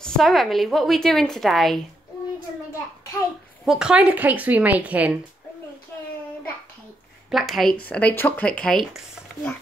So Emily, what are we doing today? We're gonna get cake. What kind of cakes are we making? We're making black cake. Black cakes. Are they chocolate cakes? Yeah.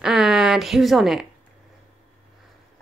And who's on it?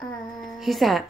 Uh, Who's that?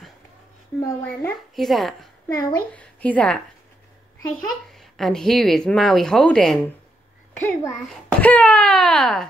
Moana, Who's that? Maui, Who's that? Hey Hey, And who is Maui holding? Pua. Pua!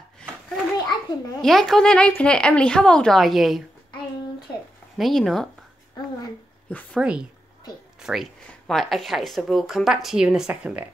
Can we open it? Yeah, go on then, open it. Emily, how old are you? I'm two. No, you're not. Oh, one. You're three. Three. Three. Right, okay, so we'll come back to you in a second bit.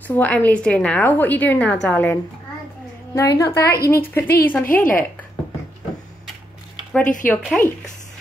So what Emily's doing now, what are you doing now, darling? No, not that. You need to put these on here, look. Ready for your cakes.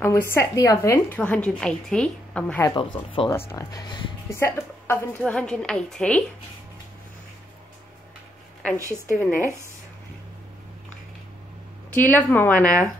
And we set the oven to 180. And my hair bulb's on the floor, that's nice. We set the oven to 180. And she's doing this. Do you love Moana?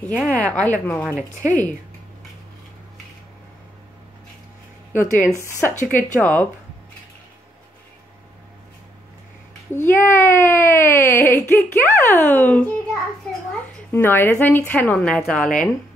Yeah. I love Moana too. You're doing such a good job. Yay! Good girl! Did you do the other one. No, there's only 10 on there, darling.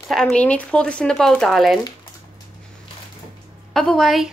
So, Emily, you need to pour this in the bowl, darling. Other way.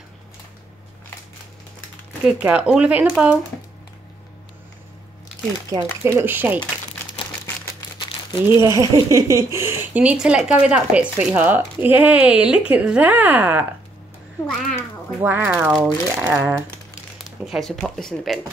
Good girl. All of it in the bowl. Good girl. Give it a little shake. Yay. you need to let go of that bit, sweetheart. Yay, look at that. Wow. Wow, yeah. Okay, so pop this in the bin.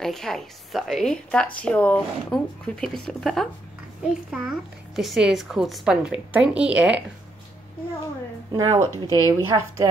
Okay, so that's your... Oh, can we pick this little bit up? Who's that? This is called sponge cake. Don't eat it. No. Now what do we do? We have to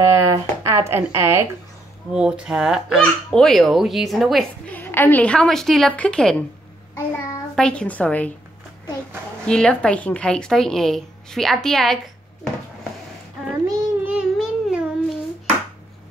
add an egg, water and oil using a whisk. Emily, how much do you love cooking? I love Baking, sorry. bacon. You love baking cakes, don't you? Should we add the egg? Uh, me, me, me.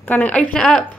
Go on and open it up.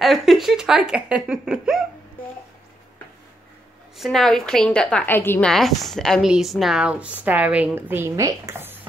Emily, should we try again? so now we've cleaned up that eggy mess. Emily's now stirring the mix.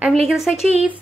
Emily, gonna say cheese?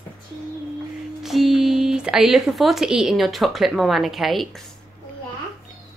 Cheese. Are you looking forward to eating your chocolate Moana cakes? Yeah.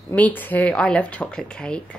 Me too. I love chocolate cake.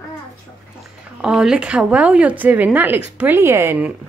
I love chocolate cake. Oh, look how well you're doing. That looks brilliant.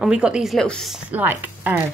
And we got these little, like, uh,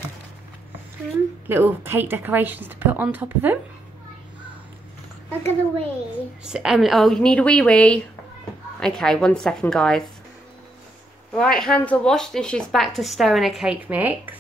Hmm? little cake decorations to put on top of them. Look at the way. So, Emily, oh, you need a wee wee. Okay, one second, guys. Right, hands are washed and she's back to stirring her cake mix.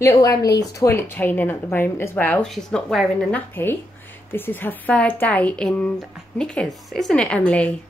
Little Emily's toilet chaining at the moment as well. She's not wearing a nappy. This is her third day in knickers, isn't it, Emily?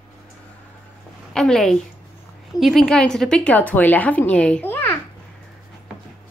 Emily, you've been going to the big girl toilet, haven't you? Yeah.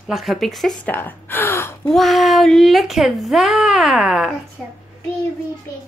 Like her big sister. wow, look at that. That's a very big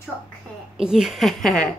chocolate. Yeah.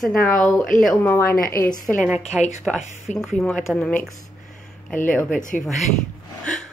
So now little Moana is filling her cakes, but I think we might have done the mix a little bit too funny.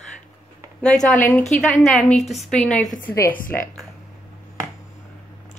no, darling, keep that in there. Move the spoon over to this, look.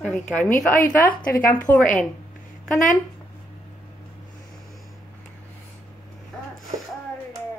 There we go. Move it over. There we go, and pour it in. Go on then.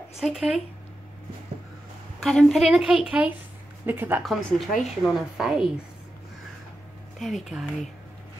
It's okay. Go and put it in the cake case. Look at that concentration on her face. There we go.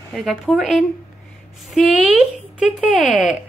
There we go. Pour it in. See? Did it.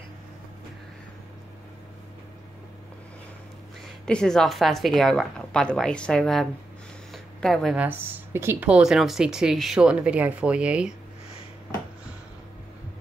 This is our first video, by the way, so um, bear with us. We keep pausing, obviously, to shorten the video for you.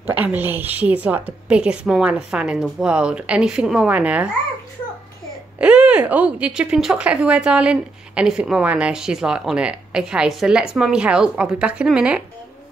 But Emily, she is like the biggest Moana fan in the world. Anything Moana, oh, chocolate. Ooh, oh, you're dripping chocolate everywhere, darling. Anything Moana, she's like on it. Okay, so let's mummy help. I'll be back in a minute.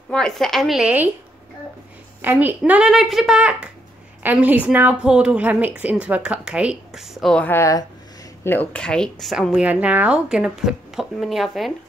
Right, so Emily. Emily, no, no, no, put it back. Emily's now poured all her mix into her cupcakes or her little cakes, and we are now gonna put pop them in the oven.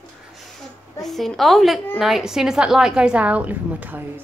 As soon, oh look, no, as soon as that light goes out, look at my toes.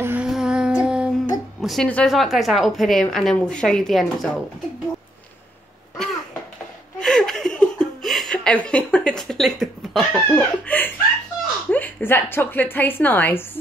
Um, as soon as those light goes out, I'll put him, and then we'll show you the end result. Emily wanted to lick the bowl. Does that chocolate taste nice?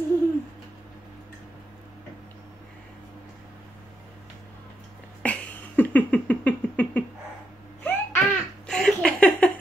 Ah, okay.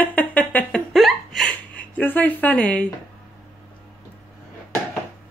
You're so funny.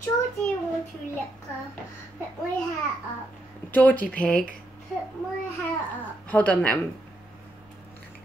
Georgie want to look up. Put my hair up. Georgie pig. Put my hair up. Hold on then.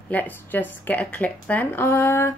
Let's just get a clip then. Uh,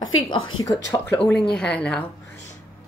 I think, oh, you got chocolate all in your hair now.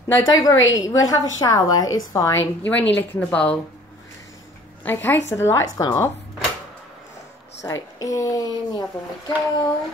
No, don't worry. We'll have a shower. It's fine. You're only licking the bowl. Okay, so the light's gone off. So in the oven we go.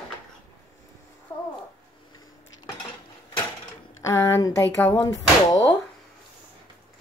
And they go on for...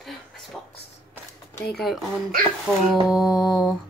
The box? They go on for...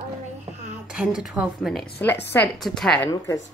On 10 to 12 minutes. So let's set it to 10 because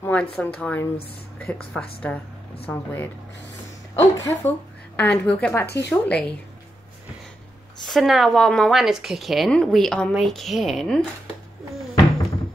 mine sometimes cooks faster. It sounds weird. Oh, careful. And we'll get back to you shortly. So now while my wan is cooking, we are making Mm.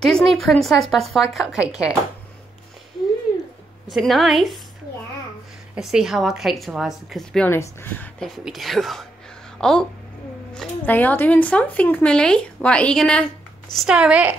Disney Princess Butterfly Cupcake Kit. Is it nice? Yeah. Let's see how our cakes are because to be honest, I don't think we do. Oh, they are doing something, Millie. Right, are you going to stir it?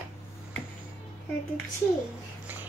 The cheese.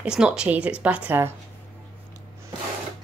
It's not cheese, it's butter.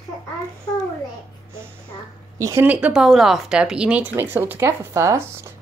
Put a fold it bitter. You can lick the bowl after, but you need to mix it all together first.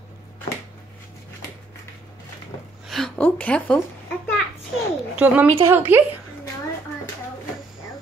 Oh, careful. Is that cheese? Do you want mummy to help you? No, I don't myself.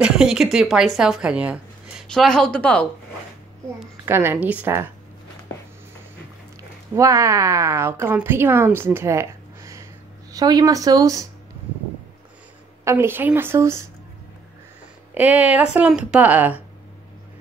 you could do it by yourself, can you? Shall I hold the bowl? Yeah. Go on then, you stir. Wow, go on, put your arms into it. Show your muscles. Emily, show your muscles. Eh, that's a lump of butter.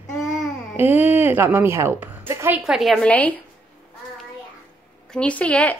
Uh, Eh, like mummy help. The cake ready, Emily? oh, yeah. Can you see it?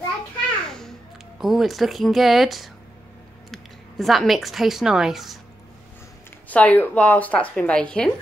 I can. Oh, it's looking good. Does that mix taste nice? So, whilst that's been baking,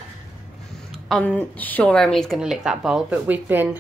I'm sure Emily's going to lick that bowl, but we've been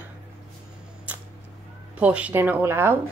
portioning it all out.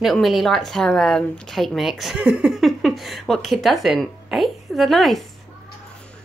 Little Millie likes her um, cake mix. what kid doesn't? Eh? They're nice.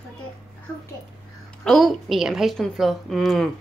Hold it. Hold it. Oh, you're getting paste on the floor. Mm.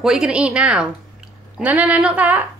What are you going to eat now? No, no, no, not that.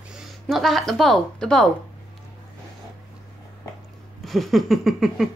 Not that. The bowl. The bowl. Mmm,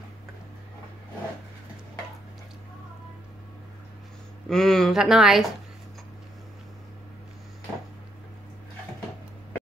is that nice?